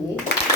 五。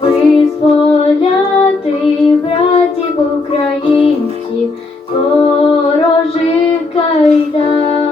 Визволяти братів українців, ворожих кайдан,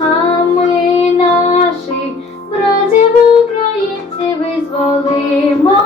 а ми наших братів українців визволимо.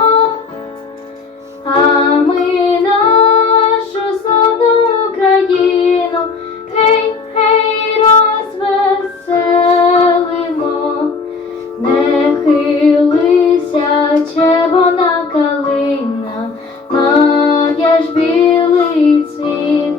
червона калина, має ж білий цвіт,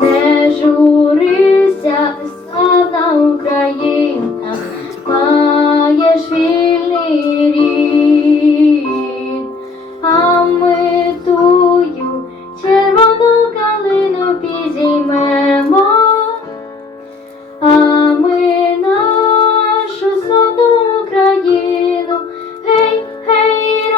не журися.